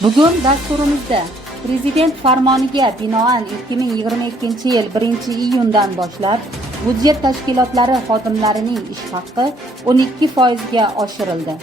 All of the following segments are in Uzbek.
Bugun dasturimizda Prezident farmoniga binoan 2022 yil 1-iyundan boshlab budjet tashkilotlari xodimlarining ish haqi 12 foizga oshirildi.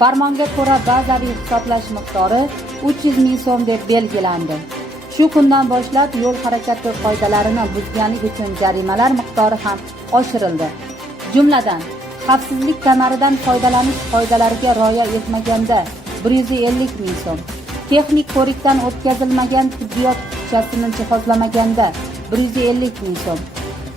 Farmonga ko'ra bazaviy hisoblash miqdori 300 ming so'm deb belgilandi. Shu kundan boshlab yo'l harakati qoidalarini buzganlik uchun jarimalar miqdori ham oshirildi. Jumladan, xavfsizlik kamaridan foydalanish qoidalariga rioya etmaganda 150 ming so'm, texnik ko'rikdan o'tkazilmagan tibbiyot hujjatini jihozlamaganda 150 ming so'm,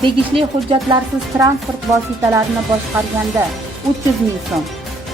tegishli hujjatlarsiz transport vositalarini boshqarganda 300 ming so'm,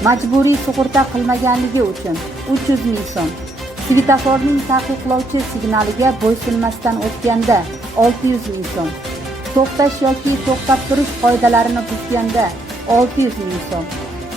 majburiy sug'urta qilmaganligi uchun 300 ming so'm, svetoforning taqiqlovchi signaliga bo'ysunmasdan o'tganda 600 ming so'm, to'xtash yoki to'xtab turish qoidalarini buzganda 600 ming so'm,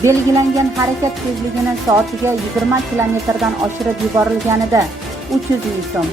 belgilangan harakat tezligini soatiga 20 kilometrdan oshirib yuborilganida 300 ming so'm,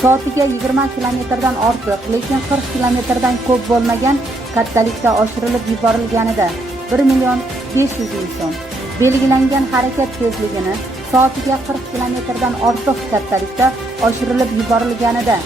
soatiga 20 kilometrdan ortiq, lekin 40 kilometrdan ko'p bo'lmagan kattalikda oshirilib yuborilganida 1 million 500 ming so'm, belgilangan harakat tezligini soatiga 40 kilometrdan ortiq kattalikda oshirilib yuborilganida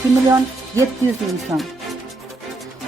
2 million 700 ming so'm.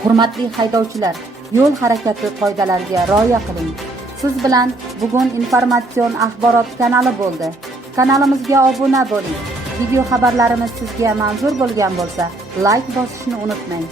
Hurmatli haydovchilar, yo'l harakati qoidalariga rioya qiling. Siz bilan bugun informatsion axborot kanali bo'ldi. Kanalimizga obuna bo'ling. Video xabarlarimiz sizga manzur bo'lgan bo'lsa, layk bosishni unutmang.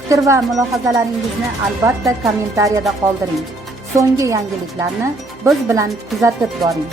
Fikr va mulohazalaringizni albatta kommentariyada qoldiring. So'nggi yangiliklarni biz bilan kuzatib boring.